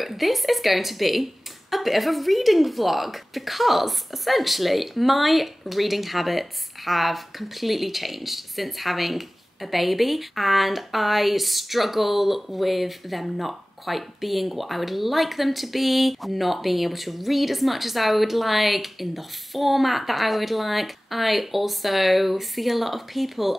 So this is going to be a bit of a reading vlog because essentially my reading habits have completely changed since having a baby and I struggle with them not quite being what I would like them to be, not being able to read as much as I would like, in the format that I would like. I also see a lot of people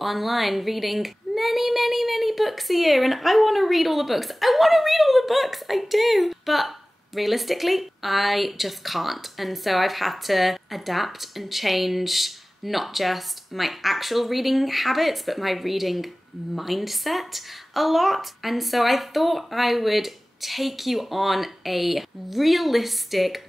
online reading many, many, many books a year and I want to read all the books. I want to read all the books, I do. But realistically, I just can't. And so I've had to adapt and change not just my actual reading habits, but my reading mindset a lot. And so I thought I would take you on a realistic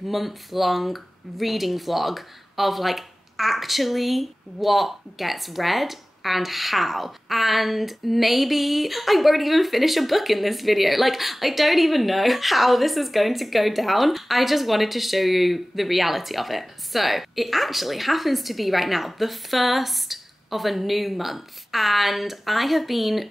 month long reading vlog of like actually what gets read and how. And maybe I won't even finish a book in this video. Like, I don't even know how this is going to go down. I just wanted to show you the reality of it. So, it actually happens to be right now the first of a new month. And I have been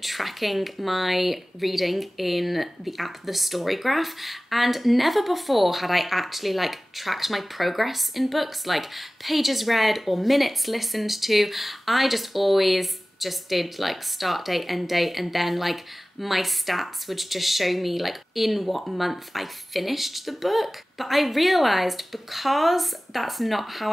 tracking my reading in the app The Storygraph, and never before had I actually like tracked my progress in books, like pages read or minutes listened to. I just always just did like start date, end date, and then like my stats would just show me like in what month I finished the book. But I realized because that's not how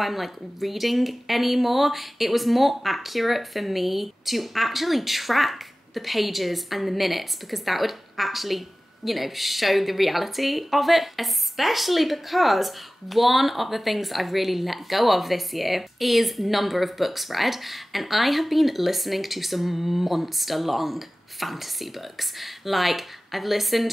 I'm like reading anymore, it was more accurate for me to actually track the pages and the minutes because that would actually you know, show the reality of it, especially because one of the things I've really let go of this year is number of books read. And I have been listening to some monster long fantasy books. Like, I've listened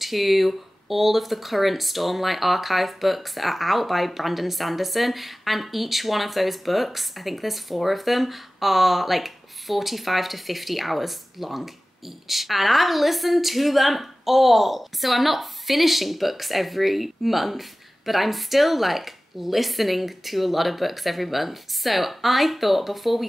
to all of the current Stormlight Archive books that are out by Brandon Sanderson, and each one of those books, I think there's four of them, are like 45 to 50 hours long each. And I've listened to them all. So I'm not finishing books every month, but I'm still like listening to a lot of books every month. So I thought before we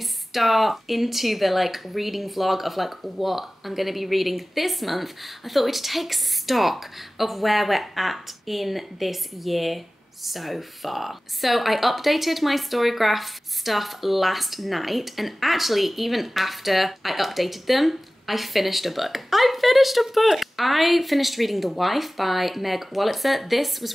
start into the like reading vlog of like what I'm going to be reading this month, I thought we'd take stock of where we're at in this year so far. So I updated my Storygraph stuff last night and actually even after I updated them, I finished a book. I finished a book. I finished reading The Wife by Meg Wolitzer. This was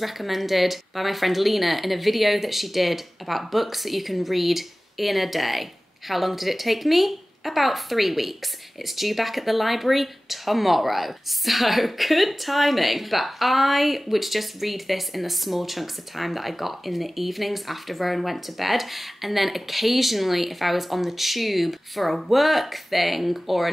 recommended by my friend Lena in a video that she did about books that you can read in a day. How long did it take me? About three weeks. It's due back at the library tomorrow. So good timing. But I would just read this in the small chunks of time that I got in the evenings after Rowan went to bed. And then occasionally, if I was on the tube for a work thing or a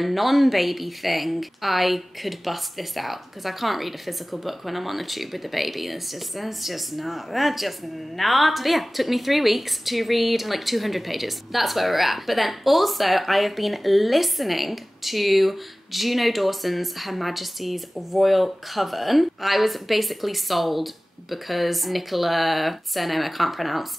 non-baby thing, I could bust this out because I can't read a physical book when I'm on the tube with the baby. It's just, that's just not, that's just not. But yeah, took me three weeks to read like 200 pages. That's where we're at. But then also I have been listening to Juno Dawson's Her Majesty's Royal Coven. I was basically sold because Nicola, surname I can't pronounce,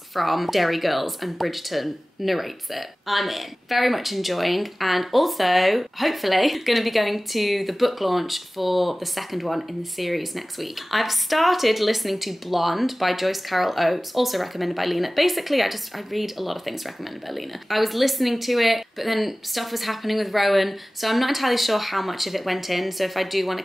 from Derry Girls and Bridgerton narrates it. I'm in. Very much enjoying and also hopefully going to be going to the book launch for the second one in the series next week. I've started listening to Blonde by Joyce Carol Oates, also recommended by Lena. Basically, I just I read a lot of things recommended by Lena. I was listening to it, but then stuff was happening with Rowan, so I'm not entirely sure how much of it went in. So if I do want to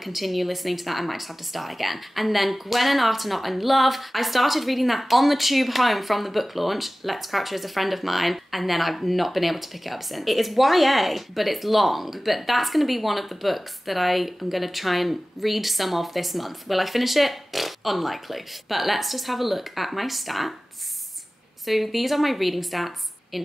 continue listening to that, I might just have to start again. And then Gwen and Art are Not in Love. I started reading that on the tube home from the book launch. Lex Croucher is a friend of mine and then I've not been able to pick it up since. It is YA, but it's long. But that's going to be one of the books that I am going to try and read some of this month. Will I finish it? Unlikely. But let's just have a look at my stats. So these are my reading stats in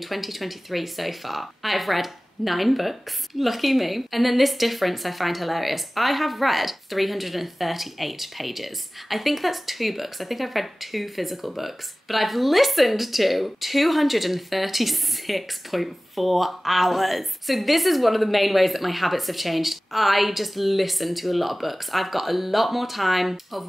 2023 so far. I have read nine books. Lucky me. And then this difference I find hilarious. I have read 338 pages. I think that's two books. I think I've read two physical books, but I've listened to 236.4 hours. So this is one of the main ways that my habits have changed. I just listen to a lot of books. I've got a lot more time of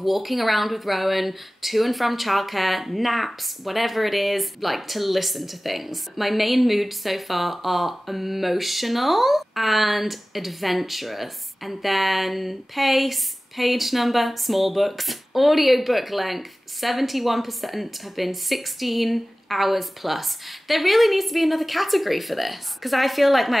walking around with Rowan, to and from childcare, naps, whatever it is, like to listen to things. My main moods so far are emotional emotional and adventurous. And then pace, page number, small books. Audiobook length, 71% have been 16 hours plus. There really needs to be another category for this because I feel like my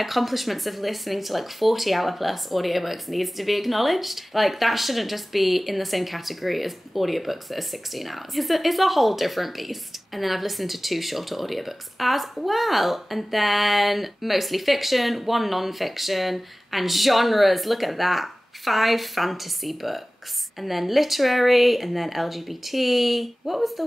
accomplishments of listening to like 40 hour plus audiobooks needs to be acknowledged. Like that shouldn't just be in the same category as audiobooks that are 16 hours. It's a, it's a whole different beast. And then I've listened to two shorter audiobooks as well. And then mostly fiction, one non-fiction, and genres. Look at that. Five fantasy books. And then literary, and then LGBT. What was the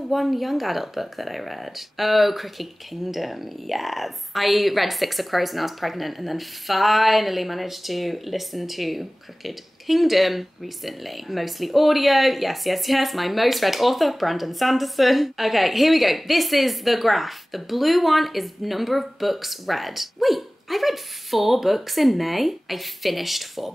one young adult book that I read? Oh, Crooked Kingdom, yes. I read Six of Crows when I was pregnant, and then finally managed to listen to Crooked Kingdom recently. Mostly audio, yes, yes, yes. My most read author, Brandon Sanderson. Okay, here we go. This is the graph. The blue one is number of books read. Wait, I read four books in May. I finished four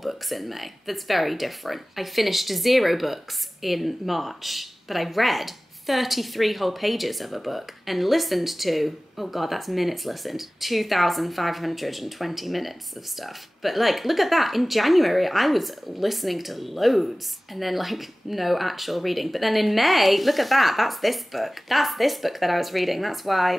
books in May. That's very different. I finished zero books in March, but I read 33 whole pages of a book and listened to, oh God, that's minutes listened, 2,520 minutes of stuff. But like, look at that. In January, I was listening to loads and then like no actual reading. But then in May, look at that. That's this book. That's this book that I was reading. That's why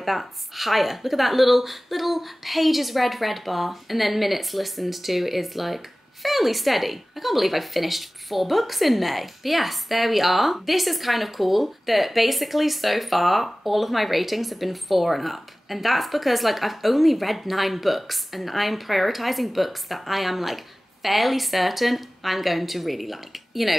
that's higher. Look at that little, little pages read, red bar. And then minutes listened to is like fairly steady. I can't believe I've finished four books in May. But yes, there we are. This is kind of cool that basically so far all of my ratings have been four and up. And that's because like I've only read nine books and I'm prioritizing books that I am like fairly certain I'm going to really like. You know,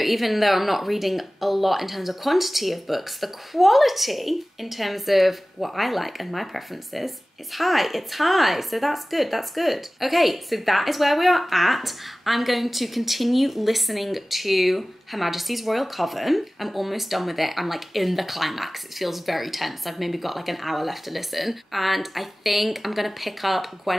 even though I'm not reading a lot in terms of quantity of books, the quality in terms of what I like and my preferences is high. It's high. So that's good. That's good. Okay, so that is where we are at. I'm going to continue listening to Her Majesty's Royal Coven. I'm almost done with it. I'm like in the climax. It feels very tense. I've maybe got like an hour left to listen. And I think I'm going to pick up Gwen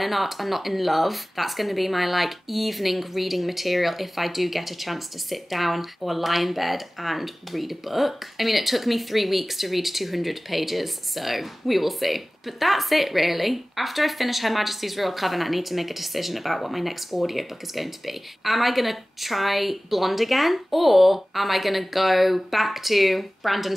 and Art Are Not in Love. That's going to be my like evening reading material if I do get a chance to sit down or lie in bed and read a book. I mean, it took me three weeks to read 200 pages, so we will see. But that's it really. After I finish Her Majesty's Royal Coven, I need to make a decision about what my next audiobook is going to be. Am I gonna try Blonde again? Or am I gonna go back to Brandon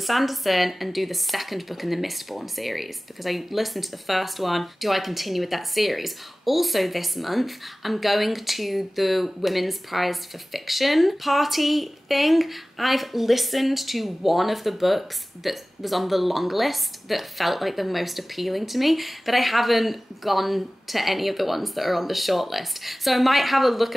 Sanderson and do the second book in the Mistborn series? Because I listened to the first one. Do I continue with that series? Also this month, I'm going to the Women's Prize for Fiction party thing. I've listened to one of the books that was on the long list that felt like the most appealing to me, but I haven't gone to any of the ones that are on the short list. So I might have a look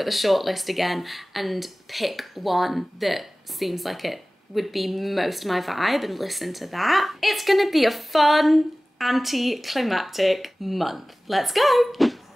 at the short list again and pick one that seems like it would be most my vibe and listen to that. It's gonna be a fun, anticlimactic month. Let's go!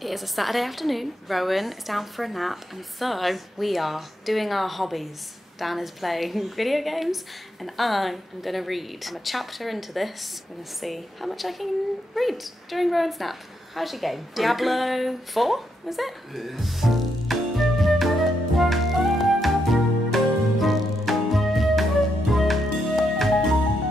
It is a Saturday afternoon. Rowan is down for a nap, and so we are doing our hobbies. Dan is playing video games, and I am going to read. I'm a chapter into this. I'm going to see how much I can read during Rowan's nap. How's your game? Diablo 4, was it? Yes.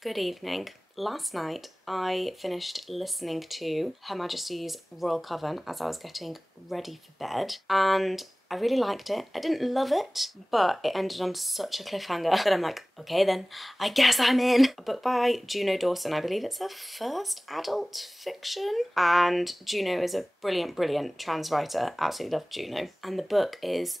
Good evening. Last night I finished listening to Her Majesty's Royal Coven as I was getting ready for bed and I really liked it. I didn't love it, but it ended on such a cliffhanger that I'm like, okay then, I guess I'm in. A book by Juno Dawson. I believe it's her first adult fiction. And Juno is a brilliant, brilliant trans writer. Absolutely love Juno. And the book is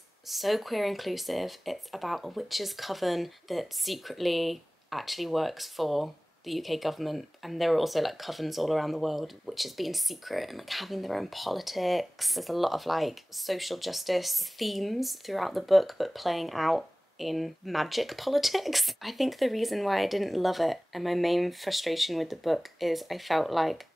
so queer inclusive. It's about a witch's coven that secretly actually works for the UK government and there are also like covens all around the world which is being secret and like having their own politics. There's a lot of like social justice themes throughout the book but playing out in magic politics. I think the reason why I didn't love it and my main frustration with the book is I felt like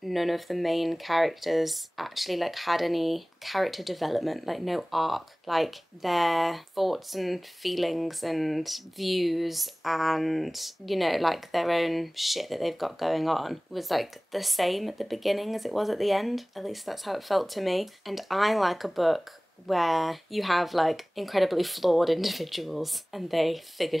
none of the main characters actually like had any character development, like no arc. Like their thoughts and feelings and views and you know, like their own shit that they've got going on was like the same at the beginning as it was at the end. At least that's how it felt to me. And I like a book where you have like incredibly flawed individuals and they figure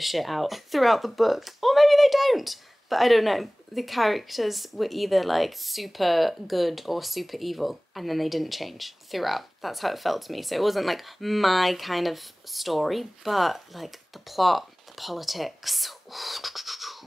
shit out throughout the book. Or maybe they don't. But I don't know. The characters were either like super good or super evil, and then they didn't change throughout. That's how it felt to me. So it wasn't like my kind of story, but like the plot, the politics.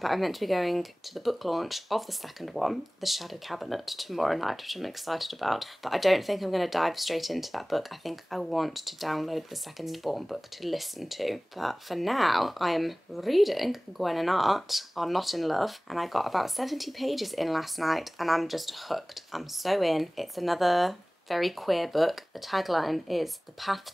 But I'm meant to be going to the book launch of the second one, The Shadow Cabinet, tomorrow night, which I'm excited about. But I don't think I'm going to dive straight into that book. I think I want to download the second Mistborn book to listen to. But for now, I am reading Gwen and Art Are Not in Love, and I got about 70 pages in last night, and I'm just hooked. I'm so in. It's another very queer book. The tagline is The Path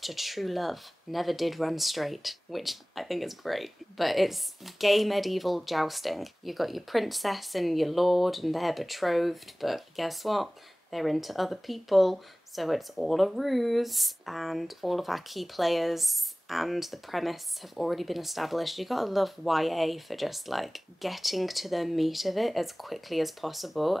to True Love Never Did Run Straight, which I think is great. But it's gay medieval jousting. You've got your princess and your lord, and they're betrothed, but guess what? They're into other people, so it's all a ruse, and all of our key players and the premise have already been established. You gotta love YA for just like getting to the meat of it as quickly as possible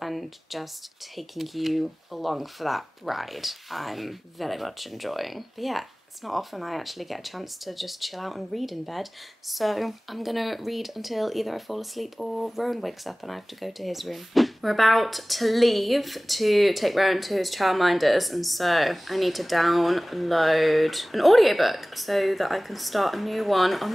and just taking you along for that ride. I'm very much enjoying. But yeah, it's not often I actually get a chance to just chill out and read in bed. So I'm gonna read until either I fall asleep or Rowan wakes up and I have to go to his room. We're about to leave to take Rowan to his childminders and so I need to download an audiobook so that I can start a new one on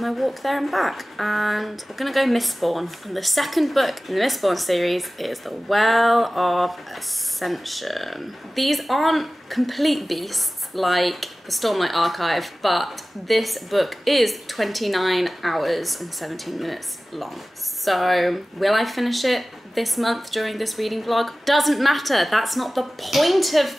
my walk there and back. And we're gonna go Mistborn. And the second book in the Mistborn series is The Well of Ascension. These aren't complete beasts like the Stormlight Archive, but this book is 29 hours and 17 minutes long. So, will I finish it this month during this reading vlog? Doesn't matter, that's not the point of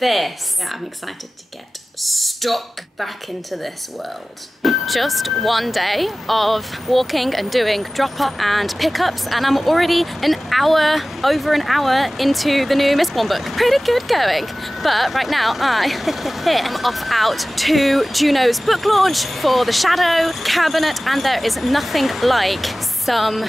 this. Yeah, I'm excited to get stuck back into this world. Just one day of walking and doing drop off and pickups and I'm already an hour, over an hour into the new Mistborn book. Pretty good going. But right now I am off out to Juno's book launch for the Shadow Cabinet and there is nothing like some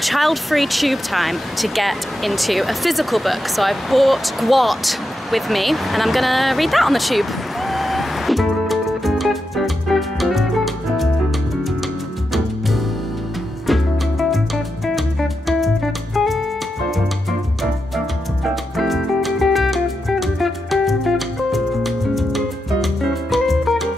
child-free tube time to get into a physical book. So I bought Gwot with me and I'm gonna read that on the tube.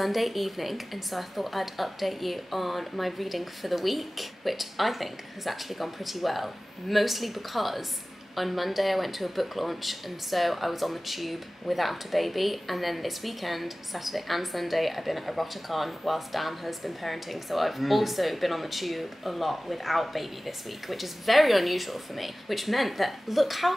Sunday evening, and so I thought I'd update you on my reading for the week, which I think has actually gone pretty well. Mostly because on Monday I went to a book launch, and so I was on the tube without a baby. And then this weekend, Saturday and Sunday, I've been at Eroticon whilst Dan has been parenting. So I've mm. also been on the tube a lot without baby this week, which is very unusual for me. Which meant that look how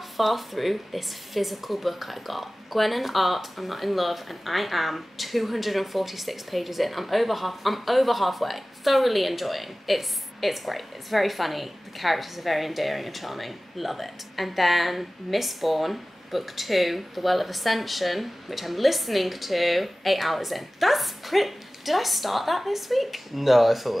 far through this physical book I got. Gwen and Art, I'm not in love, and I am 246 pages in. I'm over half. I'm over halfway. Thoroughly enjoying. It's it's great. It's very funny. The characters are very endearing and charming. Love it. And then Mistborn, book two, The Well of Ascension, which I'm listening to, eight hours in. That's pretty. Did I start that this week? No, I thought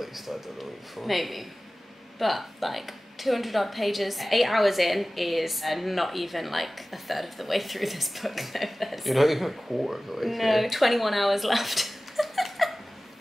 like you started that a week before. Maybe. But like 200 odd pages, eight hours in is uh, not even like a third of the way through this book. No, there's You're not even a quarter of the way no 21 hours left.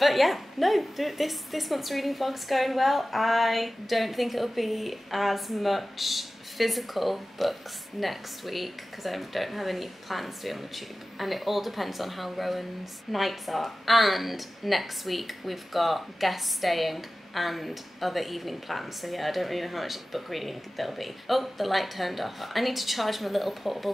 But yeah, no, th- this this month's reading vlog's going well. I don't think it'll be as much physical books next week because I don't have any plans to be on the tube. And it all depends on how Rowan's nights are. And next week we've got guests staying and other evening plans so yeah I don't really know how much book reading there'll be oh the light turned off I need to charge my little portable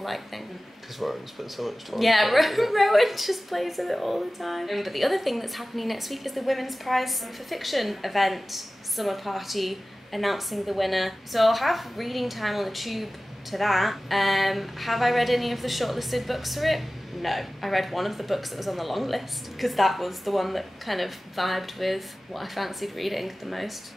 light thing Because Rowan spent so much time. yeah, playing Ro- Rowan just plays with it all the time. Um, but the other thing that's happening next week is the Women's Prize for Fiction event, summer party, announcing the winner. So I'll have reading time on the tube to that. Um, have I read any of the shortlisted books for it? No. I read one of the books that was on the long list because that was the one that kind of vibed with what I fancied reading the most.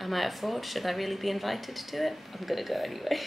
Am I a fraud? Should I really be invited to it? I'm gonna go anyway.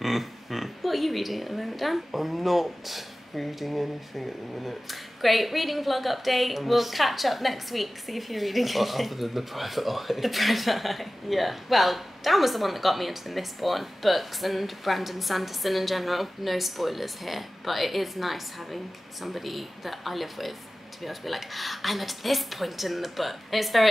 Hmm, hmm. What are you reading at the moment, Dan? I'm not reading anything at the minute. Great reading vlog update. I'm we'll catch up next week, see if you're reading Well, anything. other than the private eye. The private eye. Yeah. Well, Dan was the one that got me into the Mistborn books and Brandon Sanderson in general. No spoilers here, but it is nice having somebody that I live with to be able to be like, I'm at this point in the book. And it's very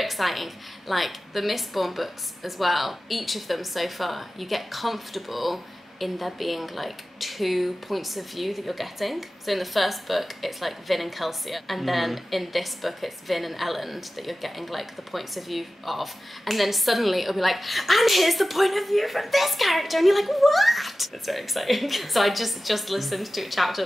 exciting. Like the Mistborn books as well, each of them so far, you get comfortable in there being like two points of view that you're getting. So in the first book, it's like Vin and Kelsier, and then mm-hmm. in this book, it's Vin and Elend that you're getting like the points of view of. And then suddenly it'll be like, and here's the point of view from this character, and you're like, what? It's very exciting. so I just just listened to a chapter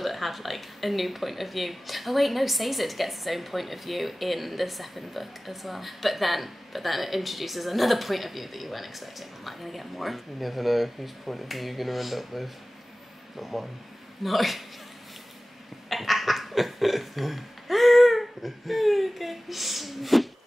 that had like a new point of view. Oh wait, no, Sazed gets his own point of view in the second book as well. But then but then it introduces another point of view that you weren't expecting. I'm not gonna get more. You never know whose point of view you're going to end up with. Not mine. No. okay.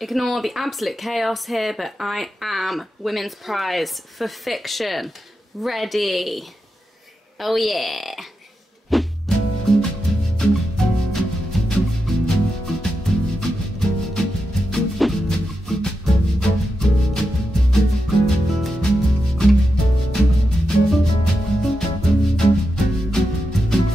Ignore the absolute chaos here, but I am Women's Prize for Fiction. Ready. Oh, yeah.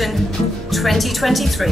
Prize for Fiction 2023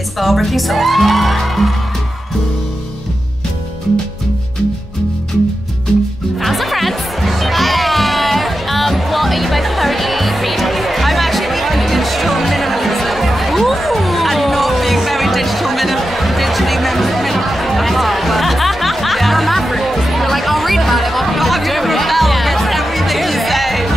is Barbara Kingsolver.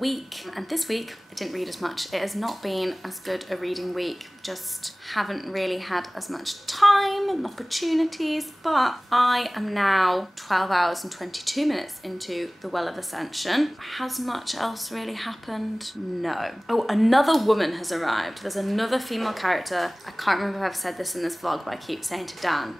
Week, and this week I didn't read as much. It has not been as good a reading week, just haven't really had as much time and opportunities. But I am now 12 hours and 22 minutes into the Well of Ascension. Has much else really happened? No. Oh, another woman has arrived. There's another female character. I can't remember if I've said this in this vlog, but I keep saying to Dan,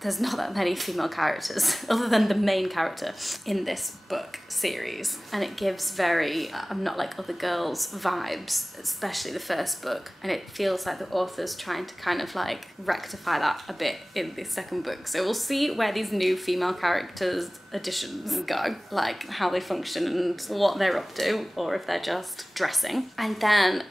there's not that many female characters other than the main character in this book series. And it gives very uh, i'm not like other girls vibes especially the first book. And it feels like the author's trying to kind of like rectify that a bit in the second book. So we'll see where these new female characters additions go like how they function and what they're up to or if they're just dressing. And then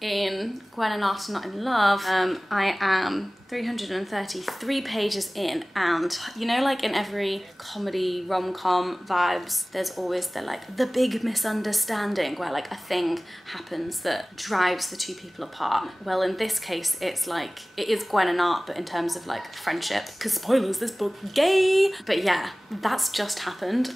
in Gwen and Art Not in Love, um, I am 333 pages in, and you know, like in every comedy rom com vibes, there's always the like the big misunderstanding where like a thing happens that drives the two people apart. Well, in this case, it's like it is Gwen and Art, but in terms of like friendship, because spoilers, this book gay. But yeah, that's just happened,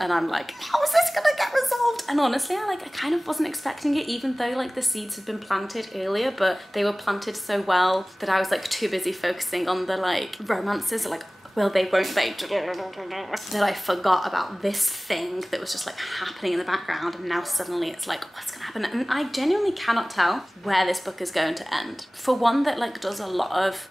and I'm like, how is this gonna get resolved? And honestly, I like I kind of wasn't expecting it, even though like the seeds had been planted earlier, but they were planted so well that I was like too busy focusing on the like romances, like will they, won't they, that I forgot about this thing that was just like happening in the background, and now suddenly it's like, what's gonna happen? And I genuinely cannot tell where this book is going to end. For one that like does a lot of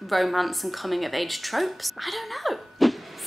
romance and coming of age tropes, I don't know.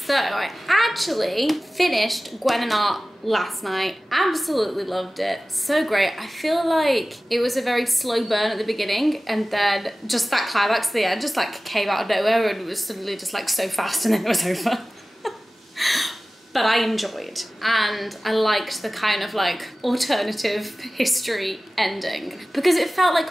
So I actually finished Gwen and Art last night. Absolutely loved it. So great. I feel like it was a very slow burn at the beginning and then just that climax at the end just like came out of nowhere and was suddenly just like so fast and then it was over. but I enjoyed and I liked the kind of like alternative history ending. Because it felt like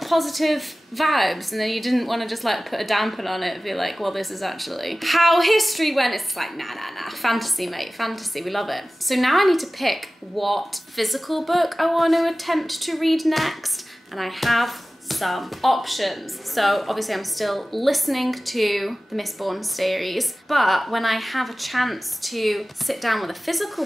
positive vibes and then you didn't want to just like put a dampen on it and be like well this is actually how history went. It's like nah nah nah. Fantasy mate fantasy. We love it. So now I need to pick what physical book I want to attempt to read next and I have some options. So obviously I'm still listening to the Mistborn series, but when I have a chance to sit down with a physical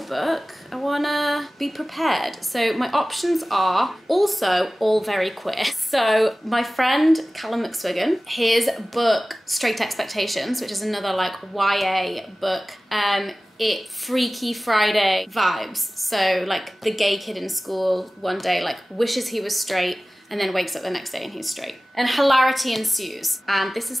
book, I wanna be prepared. So my options are also all very queer. So my friend Callum McSwiggan, his book Straight Expectations, which is another like YA book, um, it Freaky Friday vibes. So like the gay kid in school one day like wishes he was straight and then wakes up the next day and he's straight. And hilarity ensues. And this is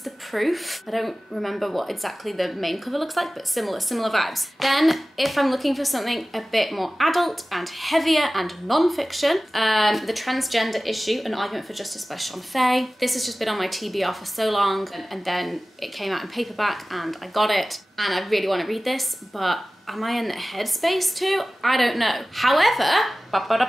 the proof. I don't remember what exactly the main cover looks like, but similar, similar vibes. Then if I'm looking for something a bit more adult and heavier and non-fiction, um, the transgender issue, An Argument for Justice by Shon Faye. This has just been on my TBR for so long and, and then it came out in paperback and I got it and I really want to read this, but am I in the headspace too? I don't know. However, ba -ba -da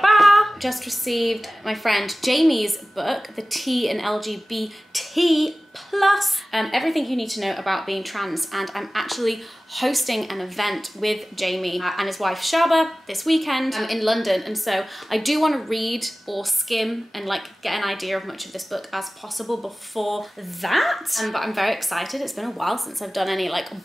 -ba, just received my friend Jamie's book, The T in LGBT plus um, everything you need to know about being trans and I'm actually hosting an event with Jamie and his wife Shaaba this weekend um, in London. And so I do want to read or skim and like get an idea of much of this book as possible before that. Um, but I'm very excited. It's been a while since I've done any like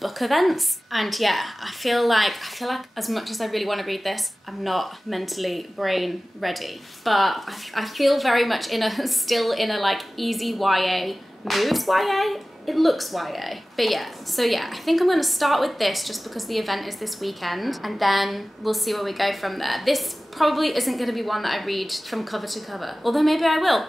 book events. And yeah I feel like I feel like as much as I really want to read this I'm not mentally brain ready. But I, I feel very much in a still in a like easy YA moves YA. It looks YA. But yeah, so yeah, I think I'm gonna start with this just because the event is this weekend and then we'll see where we go from there. This probably isn't gonna be one that I read from cover to cover, although maybe I will.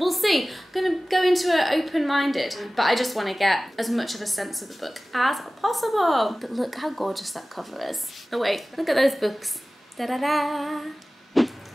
We'll see. I'm gonna go into it open-minded, but I just wanna get as much of a sense of the book as possible. But look how gorgeous that cover is. Oh wait, look at those books. Da-da-da.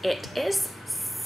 It is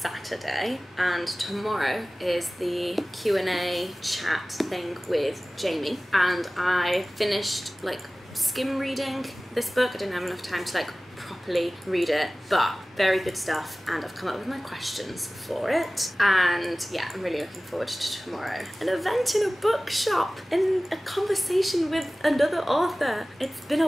Saturday and tomorrow is the Q&A chat thing with Jamie and I finished like skim reading this book. I didn't have enough time to like properly read it but very good stuff and I've come up with my questions for it and yeah I'm really looking forward to tomorrow. An event in a bookshop and a conversation with another author. It's been a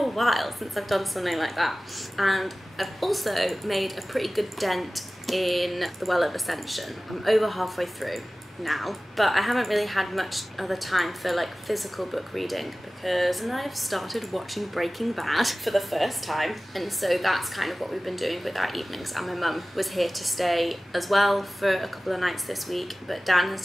while since I've done something like that and I've also made a pretty good dent in the Well of Ascension. I'm over halfway through now, but I haven't really had much other time for like physical book reading because and I've started watching Breaking Bad for the first time and so that's kind of what we've been doing with our evenings and my mum was here to stay as well for a couple of nights this week but Dan has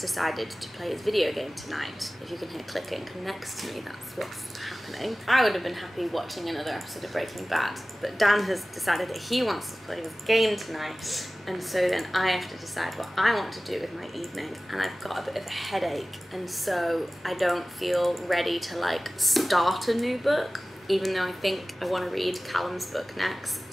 decided to play his video game tonight. If you can hear clicking next to me that's what's happening. I would have been happy watching another episode of Breaking Bad but Dan has decided that he wants to play his game tonight and so then I have to decide what I want to do with my evening and I've got a bit of a headache and so I don't feel ready to like start a new book even though I think I want to read Callum's book next,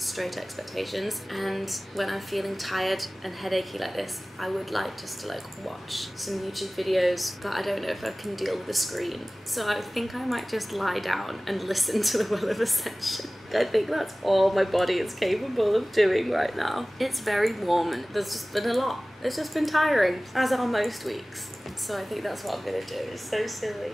Straight Expectations. And when I'm feeling tired and headachy like this, I would like just to like watch some YouTube videos, but I don't know if I can deal with the screen. So I think I might just lie down and listen to the Well of Ascension. I think that's all my body is capable of doing right now. It's very warm and there's just been a lot. It's just been tiring, as are most weeks. So I think that's what I'm gonna do. It's so silly.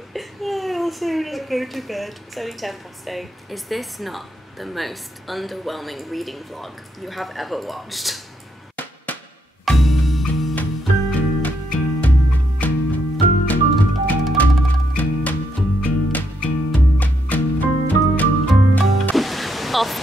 I also just go to bed. It's only 10 past 8. Is this not the most underwhelming reading vlog you have ever watched?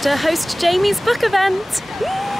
To host Jamie's book event.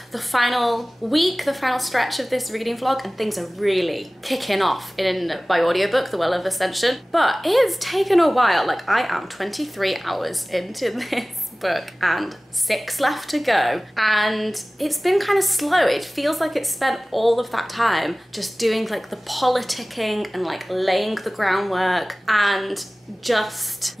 Final week, the final stretch of this reading vlog, and things are really kicking off in my audiobook, The Well of Ascension. But it's taken a while, like I am 23 hours into this book and six left to go. And it's been kind of slow. It feels like it spent all of that time just doing like the politicking and like laying the groundwork and just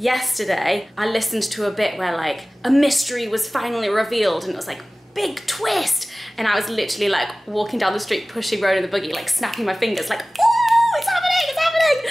yesterday I listened to a bit where like a mystery was finally revealed and it was like big twist and I was literally like walking down the street pushing in the buggy like snapping my fingers like oh it's happening it's happening.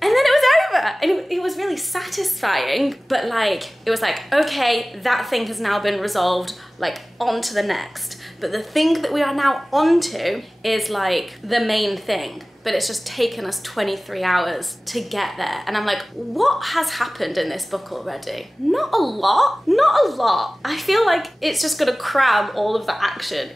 And then it was over. And it, it was really satisfying, but like, it was like, okay, that thing has now been resolved, like, on to the next. But the thing that we are now onto is like the main thing but it's just taken us 23 hours to get there. And I'm like, what has happened in this book already? Not a lot, not a lot. I feel like it's just gonna cram all of the action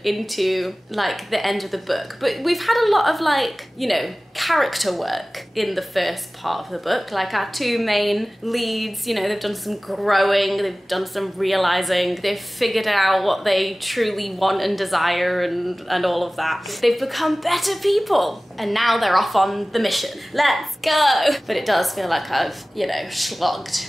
into like the end of the book. But we've had a lot of like, you know, character work in the first part of the book. Like our two main leads, you know, they've done some growing, they've done some realizing, they've figured out what they truly want and desire and, and all of that. They've become better people. And now they're off on the mission. Let's go! But it does feel like I've, you know, slogged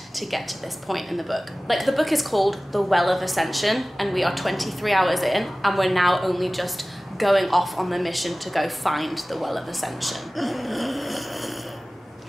to get to this point in the book. Like the book is called The Well of Ascension, and we are 23 hours in, and we're now only just going off on the mission to go find the Well of Ascension.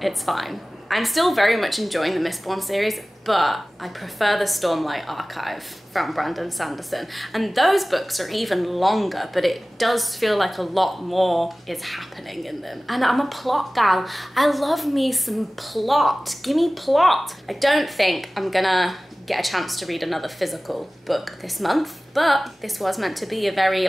it's fine. I'm still very much enjoying the Mistborn series, but I prefer the Stormlight Archive from Brandon Sanderson. And those books are even longer, but it does feel like a lot more is happening in them. And I'm a plot gal. I love me some plot. Give me plot. I don't think I'm gonna get a chance to read another physical book this month but this was meant to be a very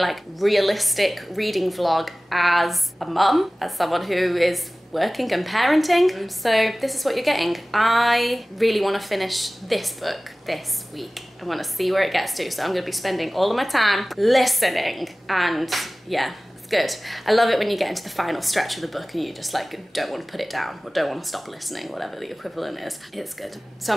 like realistic reading vlog as a mum as someone who is working and parenting. So this is what you're getting. I really want to finish this book this week. I want to see where it gets to so i'm going to be spending all of my time listening and yeah it's good. I love it when you get into the final stretch of the book and you just like don't want to put it down or don't want to stop listening, whatever the equivalent is. It's good. So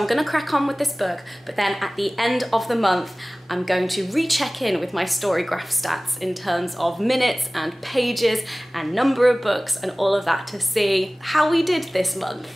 I'm gonna crack on with this book, but then at the end of the month, I'm going to recheck in with my Storygraph stats in terms of minutes and pages and number of books and all of that to see how we did this month.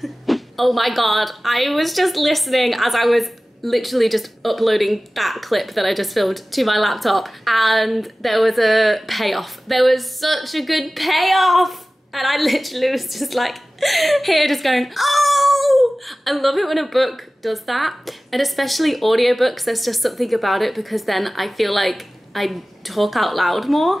oh my god, I was just listening as I was literally just uploading that clip that I just filmed to my laptop and there was a payoff. There was such a good payoff and I literally was just like here just going, oh! I love it when a book does that and especially audiobooks, there's just something about it because then I feel like I talk out loud more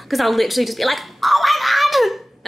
because I'll literally just be like, oh my god!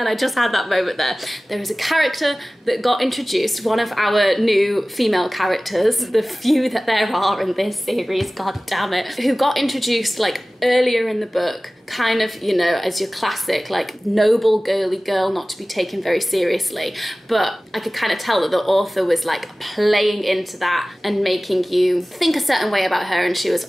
And I just had that moment there. There is a character that got introduced, one of our new female characters, the few that there are in this series, god damn it, who got introduced like earlier in the book, kind of, you know, as your classic, like noble girly girl, not to be taken very seriously. But I could kind of tell that the author was like playing into that and making you think a certain way about her, and she was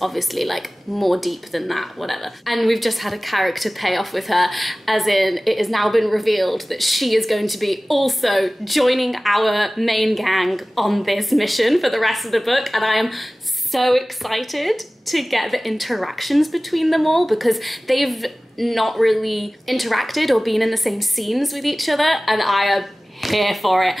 obviously like more deep than that, whatever. And we've just had a character payoff with her, as in it has now been revealed that she is going to be also joining our main gang on this mission for the rest of the book, and I am so excited to get the interactions between them all because they've not really interacted or been in the same scenes with each other and I am here for it.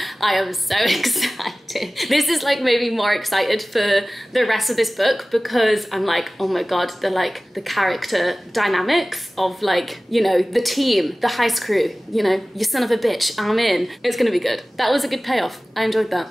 I am so excited. This is like maybe more excited for the rest of this book because I'm like, oh my god, the like the character dynamics of like, you know, the team, the heist crew, you know, you son of a bitch, I'm in. It's gonna be good. That was a good payoff. I enjoyed that.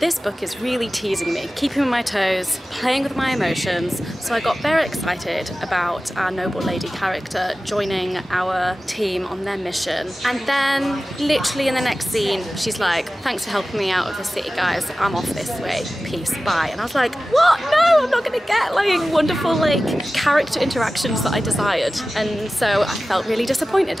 This book is really teasing me, keeping my toes, playing with my emotions, so I got very excited about our noble lady character joining our team on their mission. And then, literally in the next scene, she's like, thanks for helping me out of the city, guys. I'm off this way. Peace, bye. And I was like, what? No, I'm not gonna get like wonderful like character interactions that I desired. And so I felt really disappointed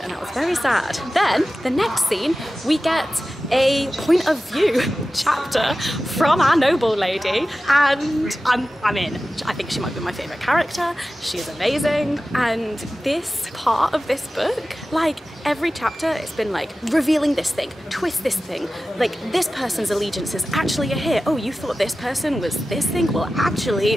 and I was very sad. Then, the next scene, we get a point of view chapter from our noble lady and I'm, I'm in. I think she might be my favourite character. She's amazing and this part of this book, like every chapter it's been like revealing this thing, twist this thing, like this person's allegiances actually are here. Oh, you thought this person was this thing? Well, actually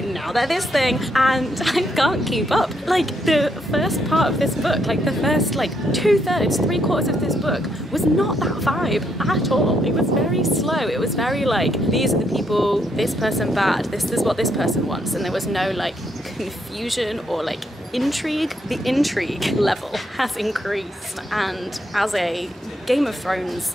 now they're this thing and I can't keep up. Like the first part of this book, like the first like two thirds, three quarters of this book was not that vibe at all. It was very slow. It was very like, these are the people, this person bad, this is what this person wants. And there was no like confusion or like intrigue, the intrigue level has increased. And as a Game of Thrones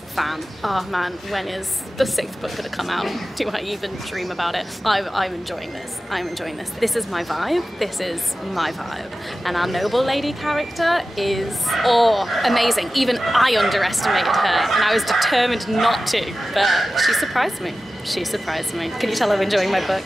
fan, oh man, when is the sixth book going to come out? Do I even dream about it? I'm, I'm enjoying this. I'm enjoying this. This is my vibe. This is my vibe. And our noble lady character is, oh, amazing. Even I underestimated her, and I was determined not to, but she surprised me. She surprised me. Can you tell I'm enjoying my book?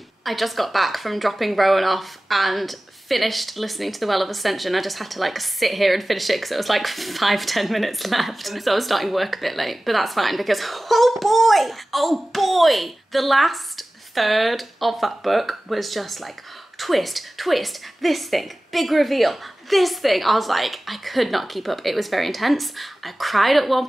I just got back from dropping Rowan off and finished listening to The Well of Ascension. I just had to like sit here and finish it because it was like five, ten minutes left. So I was starting work a bit late, but that's fine because, oh boy, oh boy, the last third of that book was just like, twist, twist, this thing, big reveal, this thing. I was like, I could not keep up. It was very intense. I cried at one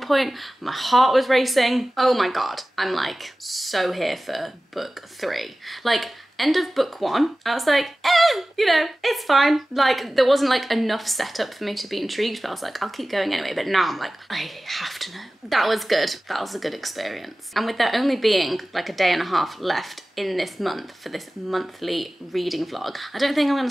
point. My heart was racing. Oh my God. I'm like so here for book three. Like, end of book one, I was like, eh, you know, it's fine. Like, there wasn't like enough setup for me to be intrigued, but I was like, I'll keep going anyway. But now I'm like, I have to know. That was good. That was a good experience. And with there only being like a day and a half left in this month for this monthly reading vlog, I don't think I'm gonna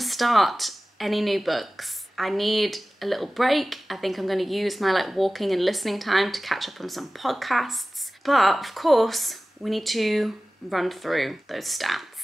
start any new books. I need a little break. I think I'm going to use my like walking and listening time to catch up on some podcasts. But of course, we need to run through those stats.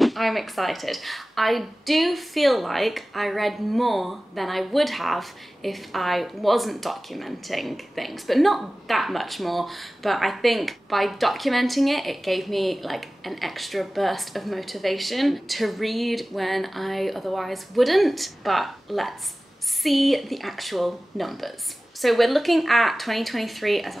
I'm excited. I do feel like I read more than I would have if I wasn't documenting things, but not that much more. But I think by documenting it, it gave me like an extra burst of motivation to read when I otherwise wouldn't. But let's see the actual numbers. So we're looking at 2023 as a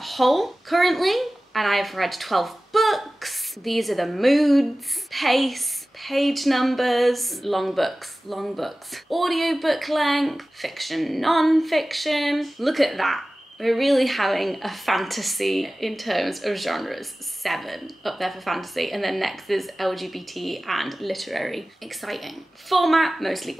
whole currently, and I've read 12 books. These are the moods, pace, page numbers, long books, long books, audiobook length, fiction, non-fiction. Look at that. We're really having a fantasy in terms of genres. Seven up there for fantasy, and then next is LGBT and literary. Exciting. Format, mostly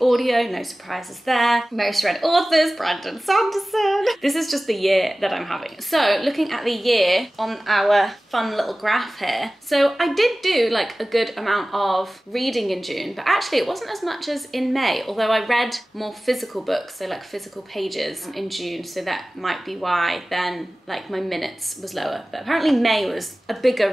audio, no surprises there. Most read authors, Brandon Sanderson. This is just the year that I'm having. So, looking at the year on our fun little graph here. So, I did do like a good amount of reading in June, but actually it wasn't as much as in May, although I read more physical books, so like physical pages in June, so that might be why then like my minutes was lower. But apparently May was a bigger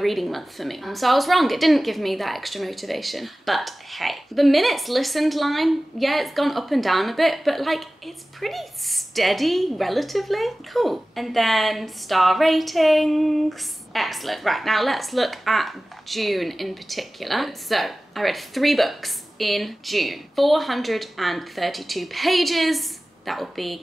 reading month for me. Mm. So I was wrong, it didn't give me that extra motivation. But hey, the minutes listened line, yeah, it's gone up and down a bit, but like it's pretty steady relatively. Cool. And then star ratings. Excellent. Right, now let's look at June in particular. So I read three books in June. 432 pages, that would be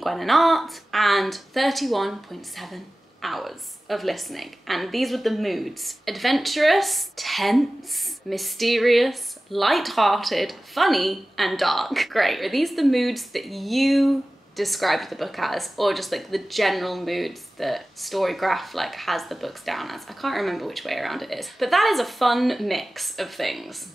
Gwen and Art, and 31.7 hours of listening. And these were the moods adventurous, tense, mysterious, light-hearted, funny, and dark. Great. Are these the moods that you described the book as or just like the general moods that storygraph like has the books down as i can't remember which way around it is but that is a fun mix of things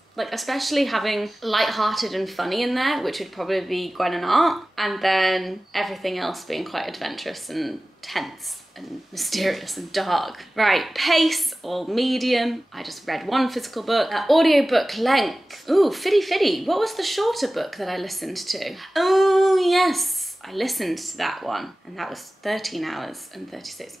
like especially having light-hearted and funny in there which would probably be gwen and art and then everything else being quite adventurous and tense and mysterious and dark. Right, pace or medium. I just read one physical book. Uh, audiobook length. Ooh, fitty fitty. What was the shorter book that I listened to? Oh, yes. I listened to that one and that was 13 hours and 36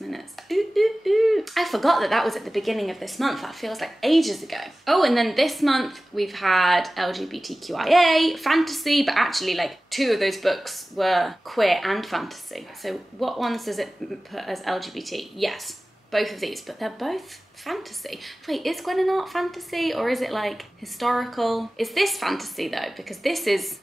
minutes. Ooh, ooh, ooh. I forgot that that was at the beginning of this month. That feels like ages ago. Oh, and then this month we've had LGBTQIA, fantasy, but actually like two of those books were queer and fantasy. So what ones does it put as LGBT? Yes, both of these, but they're both fantasy. Wait, is Gwen and Art fantasy or is it like historical? Is this fantasy though? Because this is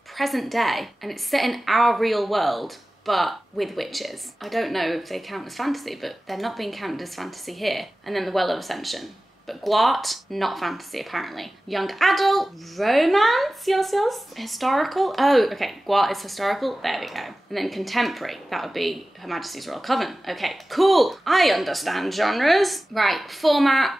present day and it's set in our real world but with witches. I don't know if they count as fantasy, but they're not being counted as fantasy here. And then the Well of Ascension. But Gwart, not fantasy apparently. Young adult, romance, yes, yes. Historical, oh, okay, Gwart is historical, there we go. And then contemporary, that would be Her Majesty's Royal Coven. Okay, cool, I understand genres. Right, format,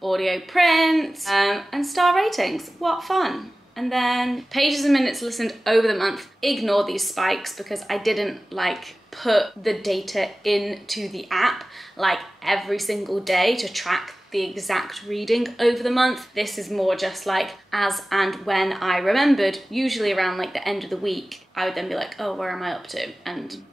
audio print, um, and star ratings, what fun. And then pages and minutes listened over the month. Ignore these spikes because I didn't like put the data into the app like every single day to track the exact reading over the month. This is more just like as and when I remembered, usually around like the end of the week. I would then be like, oh, where am I up to? And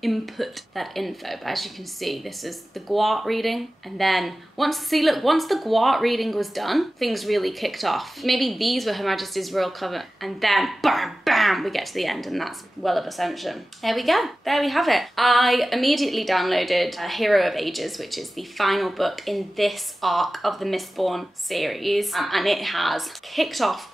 input that info. But as you can see, this is the Gwart reading. And then once, see, look, once the Gwart reading was done, things really kicked off. Maybe these were Her Majesty's Royal Coven. And then, bam, bam, we get to the end. And that's Well of Ascension. There we go. There we have it. I immediately downloaded uh, Hero of Ages, which is the final book in this arc of the Mistborn series. Um, and it has kicked off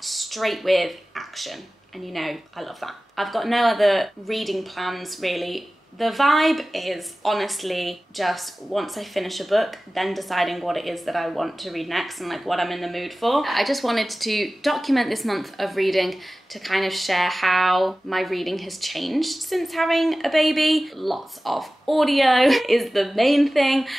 straight with action. And you know, I love that. I've got no other reading plans really. The vibe is honestly just once I finish a book, then deciding what it is that I want to read next and like what I'm in the mood for. I just wanted to document this month of reading to kind of share how my reading has changed since having a baby. Lots of audio is the main thing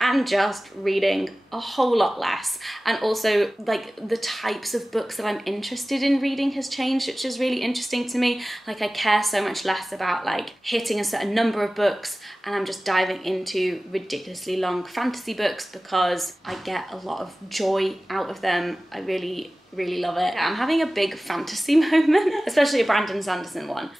and just reading a whole lot less. And also like the types of books that I'm interested in reading has changed which is really interesting to me. Like I care so much less about like hitting a certain number of books and I'm just diving into ridiculously long fantasy books because I get a lot of joy out of them. I really really love it. I'm having a big fantasy moment, especially a Brandon Sanderson one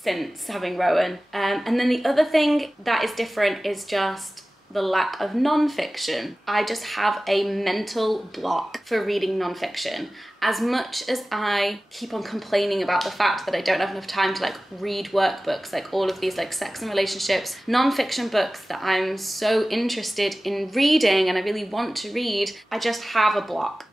since having Rowan. Um, and then the other thing that is different is just the lack of non-fiction. I just have a mental block for reading non-fiction. As much as I keep on complaining about the fact that I don't have enough time to like read workbooks, like all of these like sex and relationships, non-fiction books that I'm so interested in reading and I really want to read, I just have a block.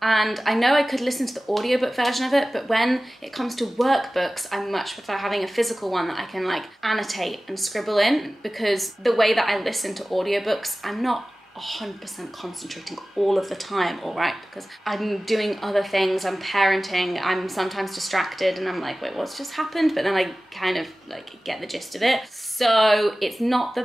And I know I could listen to the audiobook version of it, but when it comes to workbooks, I much prefer having a physical one that I can like annotate and scribble in because the way that I listen to audiobooks, I'm not 100% concentrating all of the time, all right? Because I'm doing other things, I'm parenting, I'm sometimes distracted and I'm like, wait, what's just happened? But then I kind of like get the gist of it. So it's not the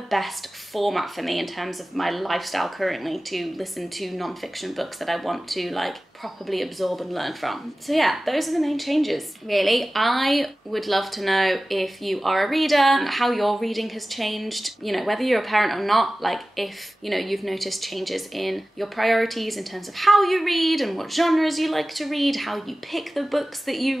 best format for me in terms of my lifestyle currently to listen to non-fiction books that I want to like properly absorb and learn from. So yeah, those are the main changes, really. I would love to know if you are a reader, how your reading has changed, you know, whether you're a parent or not, like if, you know, you've noticed changes in your priorities in terms of how you read and what genres you like to read, how you pick the books that you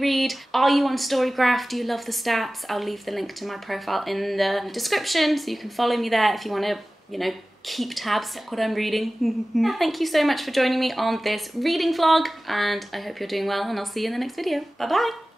read. Are you on Storygraph? Do you love the stats? I'll leave the link to my profile in the description so you can follow me there if you want to, you know, keep tabs at what I'm reading. Thank you so much for joining me on this reading vlog and I hope you're doing well and I'll see you in the next video. Bye bye!